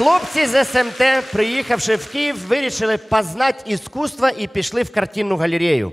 Хлопці з СМТ, приїхавши в Київ, вирішили познати іскусство і пішли в картинну галерею.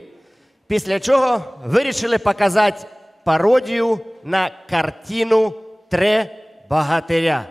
Після чого вирішили показати пародію на картину Тре богатиря.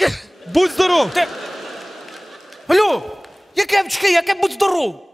Ласька! Будь здоров! Ти... Алло! Яке чекай, яке будь здоров?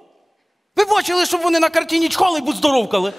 Ви бачили, щоб вони на картині чхали і будь здоровкали?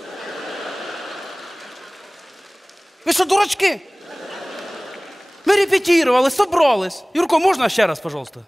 Ви що, дурачки? Ми репетірували, собрались. Юрко, можна ще раз, пожалуйста?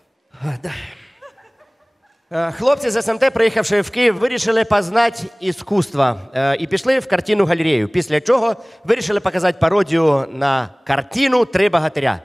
Е, Хлопці з СМТ, приїхавши в Київ, вирішили познати іскусство е, і пішли в картинну галерею. Після чого вирішили показати пародію на картину Три богатиря.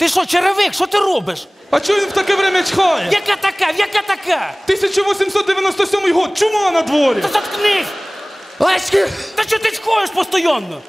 Ти що, черевик, що ти робиш? А чого він в таке время чхає? Яке таке? Яке таке? 1897 год, чума на дворі! Та заткнись! Ласьки! Та що ти чхаєш постійно?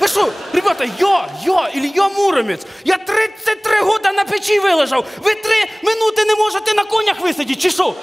Ви що, ребята, я, я, Ілля Муромець, я 33 года на печі вилежав. Ви три минути не можете на конях висидіти, чи що?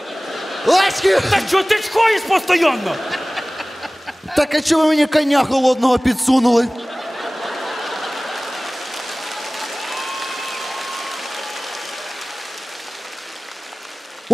Ласьки! Та що ти чхаєш постійно? Так а чого ви мені коня холодного підсунули?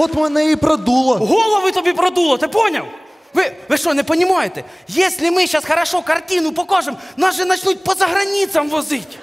От мене і продуло. Голови тобі продуло, ти поняв? Ви, ви що, не розумієте? Якщо ми зараз хорошо картину покажемо, нас же почнуть по заграницям возити.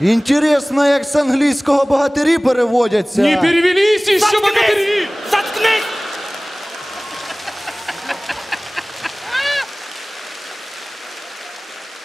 Інтересно, як з англійського богатирі переводяться. Не перевелись еще богатыри! Заткнись!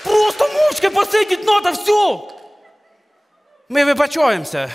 Просто мовчки посидіть надо, все. Ми вибачаємося.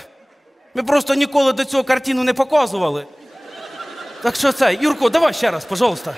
Ми просто ніколи до цього картину не показували. Так що це, Юрко, давай ще раз, пожалуйста.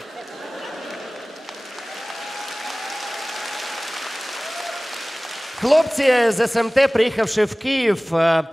Хлопці з СМТ, приїхавши в Київ, е, е,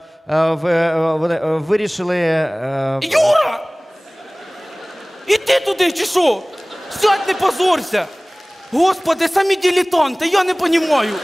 в- е, вони, е, вирішили. е, Юра! І ти туди чи що? Сядь, не позорся. Господи, самі дилетанти, я не розумію.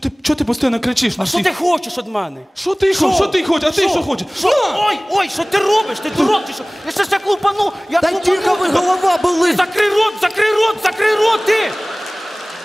Чого ти, чого ти постійно кричиш на А що всіх? ти хочеш від мене? Що ти хочеш? Що ти хочеш? А ти що хочеш? Що? На! Ой, ой, що ти робиш? Ти дурак, ти що? Я ще ще клупану. Я Та тихо ви тебе. голова були. Закрий рот, закрий рот, закрий рот, ти!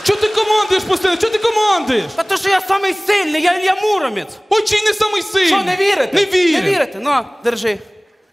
Чого ти командуєш постійно? Чого ти командуєш? А то що я самий сильний, я Ілля Муромець. Ой, чи не самий сильний? Що, не вірите? Не вірю. Не вірите? На, держи.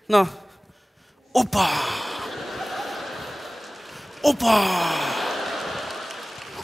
На. Опа. Опа.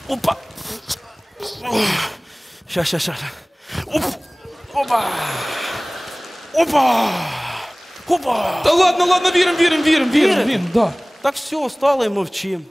Опа. Ща, ща, сейчас. Оп. Опа. Опа. Опа. Та ладно, ладно, віримо, віримо, віримо, віримо. Вірите? вірим, да. Так все, стали і мовчим.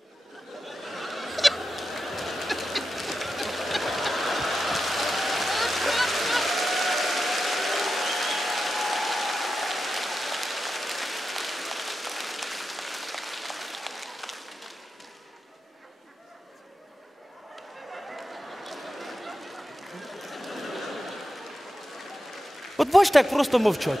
От бачите, як просто мовчать.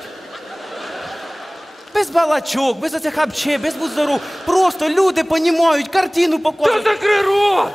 Без балачок, без оцих хапче, без бузору. Просто люди понімають, картину показують. Та закрий рот!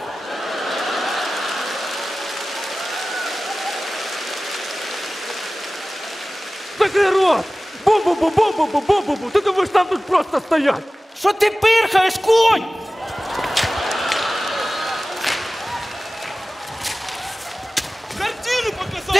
Закрий рот! Бу-бу-бу-бу-бу-бу-бу-бу! Ти думаєш, там тут просто стоять? Що ти пирхаєш, конь? Картину показав!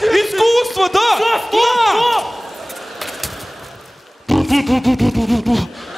Ти! Іскусство, да! Стоп, стоп, На! стоп!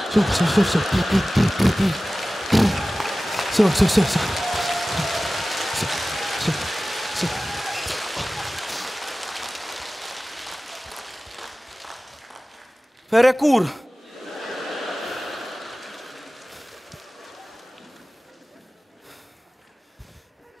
Все, все, все, все. Все, все, все, все. Перекур.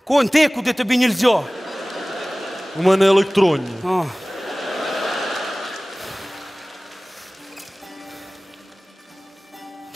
Конь, ти куди тобі нельзя? У мене електронні.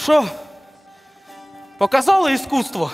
Що? Показали іскусство?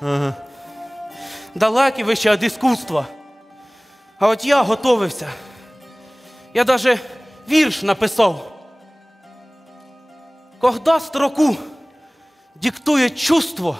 Ага. Далекі ви ще від іскусства. А от я готовився. Я даже вірш написав. Когда строку диктує чувство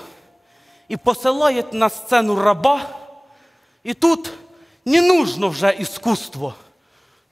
і посилає на сцену раба, і тут не нужно вже іскусство.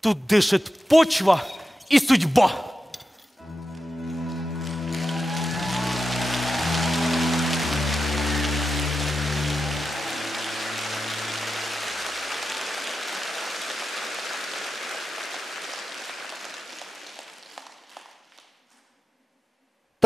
Тут дишить почва і судьба.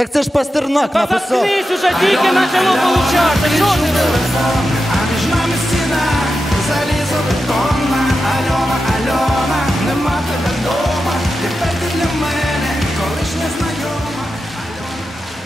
Так це ж Пастернак Та написав. заткнись уже тільки почало получати. Що ти робиш?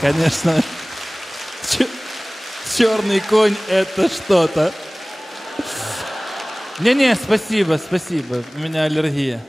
Конечно. Черный конь это что-то. Не-не, спасибо, спасибо. У меня аллергия.